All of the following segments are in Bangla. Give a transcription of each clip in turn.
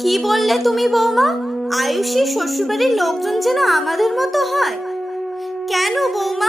কি বললে তুমি বৌমা? আয়ুষী শ্বশুরবাড়ির লোকজন যেন আমাদের মতো হয়। কেন বৌমা?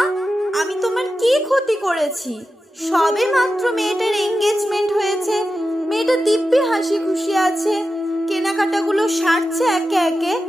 আমি তোমার কি ক্ষতি করেছি? সবে মাত্র মেয়েটার এঙ্গেজমেন্ট হয়েছে। মেয়েটা দিব্যি হাসি খুশি আছে। কেনাকাটাগুলো সারছে একে একে।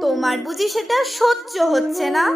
তোমার বুঝি সেটা সহ্য হচ্ছে না।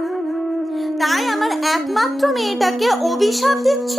তাই আমার একমাত্র মেয়েটাকে অভিশাপ দিচ্ছ?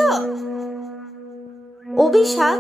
অভিশাপ?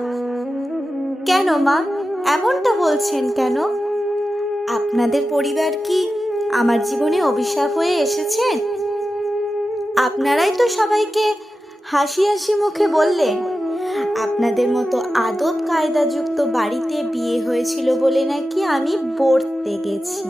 কেন মা? এমনটা বলছেন কেন? আপনাদের পরিবার কি আমার জীবনে অভিশাপ হয়ে এসেছেন? আপনারাই তো সবাইকে হাসি হাসি মুখে বললেন। আপনাদের মতো আদব কায়দাযুক্ত বাড়িতে বিয়ে হয়েছিল বলে নাকি আমি পড়তে গেছি।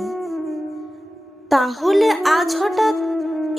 তাহলে আজ হঠাৎ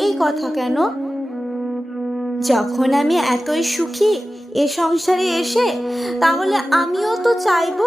এই কথা কেন? যখন আমি এতই সুখী এ সংসারে এসে, তাহলে আমিও তো চাইব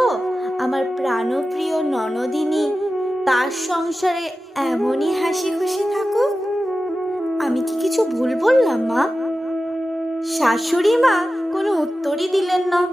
আমার প্রাণপ্রিয় ননদিনী, তার সংসারে এমনই হাসি খুশি থাকুক? আমি কি কিছু ভুল বললাম, মা? শাশুড়ি মা কোনো উত্তরই দিলেন না।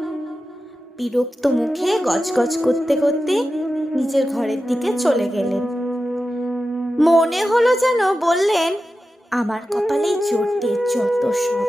বিরক্ত মুখে গজগজ করতে করতে নিজের ঘরের দিকে চলে গেলেন। মনে হলো যেন বললেন, আমার কপালেই জোটে যত সব।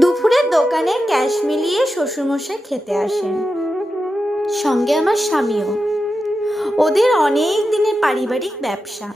দুপুরের দোকানে ক্যাশ মিলিয়ে শ্বশুরমশাই খেতে আসেন। সঙ্গে আমার স্বামীও। ওদের অনেক দিনের পারিবারিক ব্যবসা।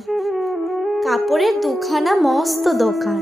কাপড়ের দুখানা মস্ত দোকান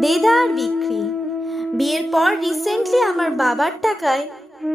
দেদার বিক্রি। বিয়ের পর রিসেন্টলি আমার বাবার টাকায়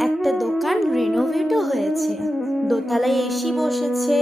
একটা দোকান রেনোভেটও হয়েছে। দোতলায় এসি বসেছে,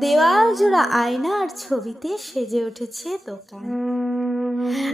দেওয়াল জোড়া আয়না আর ছবিতে সেজে উঠেছে দোকান।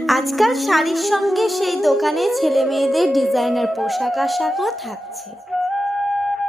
আজকাল শাড়ির সঙ্গে সেই দোকানে ছেলে মেয়েদের ডিজাইনার পোশাক আশাকও থাকছে।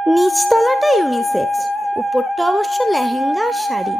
নিচতলাটা ইউনিসেক্স উপরটা অবশ্য লেহেঙ্গা আর শাড়ি।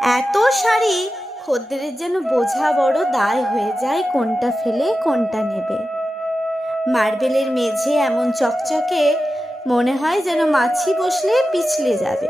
এত শাড়ি খদ্দেরের যেন বোঝা বড় দায় হয়ে যায় কোনটা ফেলে, কোনটা নেবে। মার্বেলের মেঝে এমন চকচকে, মনে হয় যেন মাছি বসলে পিছলে যাবে।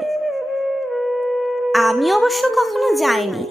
আমি অবশ্য কখনো যাইনি।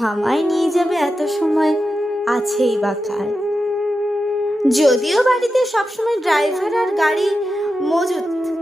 আমায় নিয়ে যাবে এত সময় আছেই বা কার। যদিও বাড়িতে সবসময় ড্রাইভার আর গাড়ি মজুত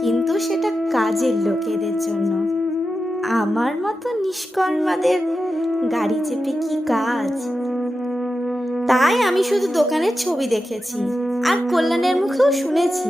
কিন্তু সেটা কাজের লোকেদের জন্য। আমার মতো নিষ্কর্মাদের গাড়ি চেপে কি কাজ? তাই আমি শুধু দোকানের ছবি দেখেছি, আর কল্যাণের মুখেও শুনেছি।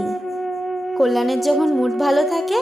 কল্যাণের যখন মুড ভালো থাকে,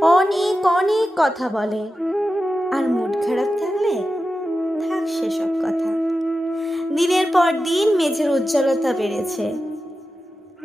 অনেক অনেক কথা বলে। আর মুড খারাপ থাকলে থাক সেসব কথা। দিনের পর দিন মেঝের উজ্জ্বলতা বেড়েছে।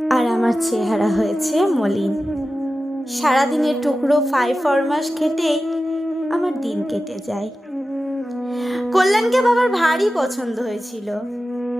আর আমার চেহারা হয়েছে মলিন। সারাদিনের টুকরো ফাই ফরমাস খেটেই আমার দিন কেটে যায়। কল্যাণকে বাবার ভারী পছন্দ হয়েছিল।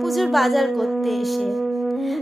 পুজোর বাজার করতে এসে।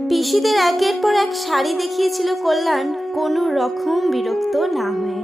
পিসিদের একের পর এক শাড়ি দেখিয়েছিল কল্যাণ কোনো রকম বিরক্ত না হয়ে।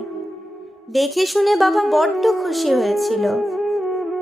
দেখে শুনে বাবা বড্ড খুশি হয়েছিল।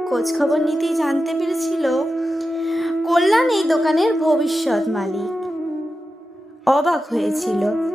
খোঁজ খবর নিতেই জানতে পেরেছিল কল্যাণ এই দোকানের ভবিষ্যৎ মালিক। অবাক হয়েছিল।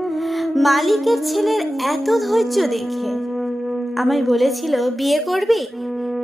মালিকের ছেলের এত ধৈর্য দেখে। আমায় বলেছিল, বিয়ে করবি?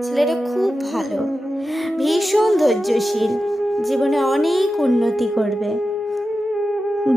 ছেলেটা খুব ভালো, ভীষণ ধৈর্যশীল, জীবনে অনেক উন্নতি করবে।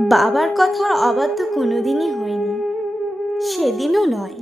বাবার কথার অবাধ্য কোনোদিনই হয়নি, সেদিনও নয়।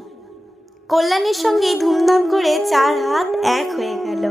কল্যাণের সঙ্গে ধুমধাম করে চার হাত এক হয়ে গেল।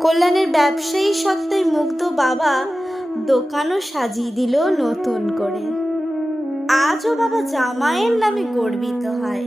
কল্যাণের ব্যবসায়ী সত্ত্বে মুগ্ধ বাবা দোকানও সাজিয়ে দিল নতুন করে। আজও বাবা জামাইয়ের নামে গর্বিত হয়।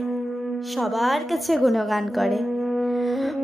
সবার কাছে গুণগান করে।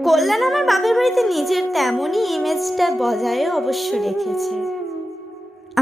কল্যাণ আমার বাপের বাড়িতে নিজের তেমনই ইমেজটা বজায় অবশ্য রেখেছে।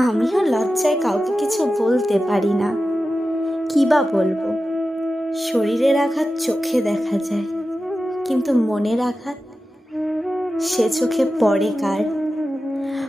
আমিও লজ্জায় কাউকে কিছু বলতে পারি না। কি বা বলব? শরীরের আঘাত চোখে দেখা যায়, কিন্তু মনের আঘাত সে চোখে পড়ে কার?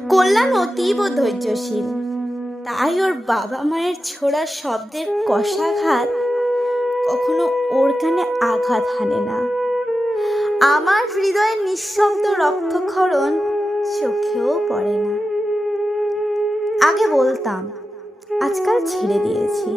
কল্যাণ অতীব ধৈর্যশীল। তাই ওর বাবা মায়ের ছোড়া শব্দের কষাঘাত কখনো ওর কানে আঘাত হানে না। আমার হৃদয়ের নিঃশব্দ রক্তক্ষরণ চোখেও পড়ে না। আগে বলতাম, আজকাল ছেড়ে দিয়েছি।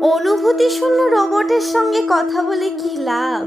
অনুভূতি শূন্য রোবটের সঙ্গে কথা বলে কি লাভ?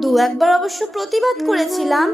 দু একবার অবশ্য প্রতিবাদ করেছিলাম,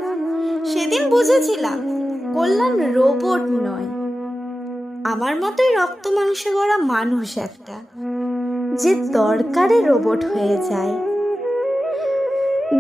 সেদিন বুঝেছিলাম কল্যাণ রোবট নয়। আমার মতোই রক্ত মাংসে গড়া মানুষ একটা, যে দরকারে রোবট হয়ে যায়।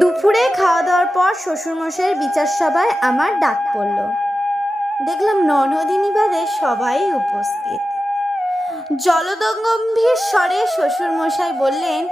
দুপুরে খাওয়া দাওয়ার পর শ্বশুরমশাইয়ের বিচার সভায় আমার ডাক পড়ল। দেখলাম ননদিনী বাদে সবাই উপস্থিত। জলদগম্ভীর স্বরে শ্বশুরমশাই বললেন,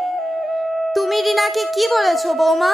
তুমি রিনাকে কি বলেছ বৌমা?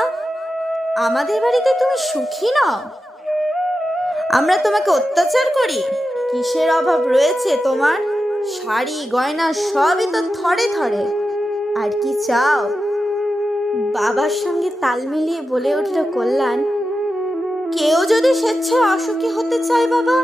আমাদের বাড়িতে তুমি সুখী নও? আমরা তোমাকে অত্যাচার করি কিসের অভাব রয়েছে তোমার? শাড়ি, গয়না, সবই তো থরে থরে। আর কি চাও? বাবার সঙ্গে তাল মিলিয়ে বলে উঠল কল্যাণ, কেউ যদি স্বেচ্ছায় অসুখী হতে চায় বাবা,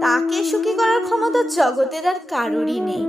তাকে সুখী করার ক্ষমতা জগতের আর কারোরই নেই।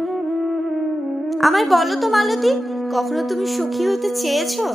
আমায় বলো তো মালতী, কখনো তুমি সুখী হতে চেয়েছো?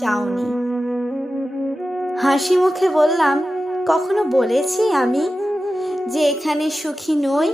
চাওনি। হাসি মুখে বললাম, কখনো বলেছি আমি? যে এখানে সুখী নই?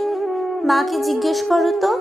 মাকে জিজ্ঞেস করো তো।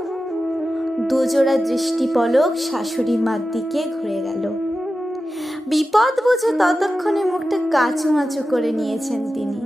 দুজোড়া দৃষ্টি পলক শাশুড়ি মার দিকে ঘুরে গেল। বিপদ বুঝে ততক্ষণে মুখটা কাচু মাচু করে নিয়েছেন তিনি।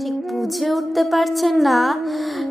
ঠিক বুঝে উঠতে পারছেন না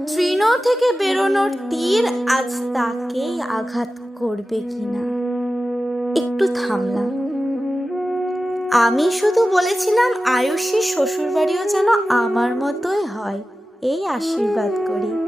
তৃণ থেকে বেরোনোর তীর আজ তাকেই আঘাত করবে কিনা। একটু থামলাম। আমি শুধু বলেছিলাম আয়ুষী শ্বশুরবাড়িও যেন আমার মতোই হয়, এই আশীর্বাদ করি।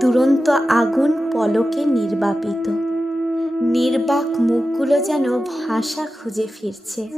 দুরন্ত আগুন পলকে নির্বাপিত। নির্বাক মুখগুলো যেন ভাষা খুঁজে ফিরছে।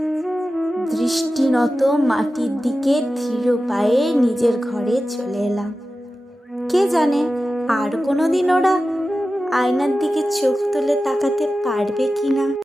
দৃষ্টিনত মাটির দিকে ধীর পায়ে নিজের ঘরে চলে এলাম। কে জানে আর কোনো দিন ওরা আয়নার দিকে চোখ তুলে তাকাতে পারবে কিনা।